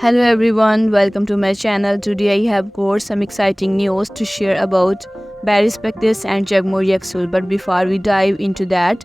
Hello everyone, welcome to my channel. Today I have got some exciting news to share about Barry Spectis and Jagmoor Yaksul. But before we dive into that,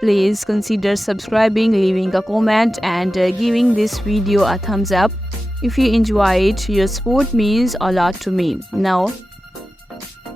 please consider subscribing, leaving a comment and uh, giving this video a thumbs up. If you enjoy it, your support means a lot to me. Now,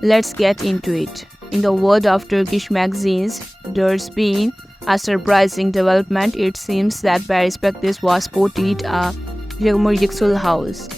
let's get into it. In the world of Turkish magazines, there's been a surprising development. It seems that Barry Spectis was spotted a Yaksul house.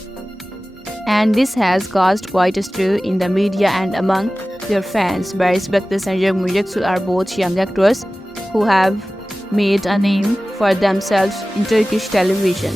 And this has caused quite a stir in the media and among their fans. Barry Spectis and Yaksul are both young actors who have made a name for themselves in Turkish television.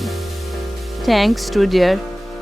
Thanks to their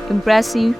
impressive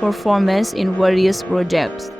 performance in various projects.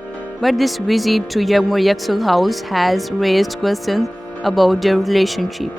But this visit to Jagmoor Yaksul house has raised questions about their relationship.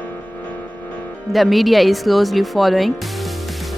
The media is closely following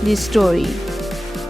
this story,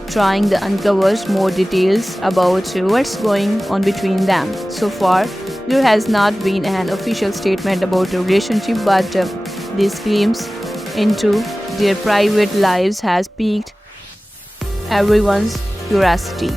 trying to uncover more details about what's going on between them. So far, there has not been an official statement about the relationship, but uh, this glimpse into their private lives has piqued everyone's curiosity.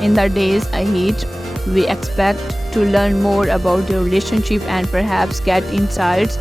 In the days ahead, we expect to learn more about their relationship and perhaps get insights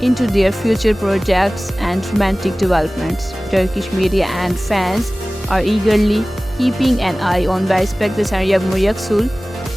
into their future projects and romantic developments. Turkish media and fans are eagerly keeping an eye on Bayspek and Yagmur Yaksul,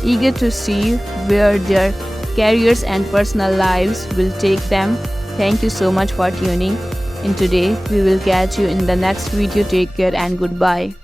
eager to see where their careers and personal lives will take them. Thank you so much for tuning in today. We will catch you in the next video. Take care and goodbye.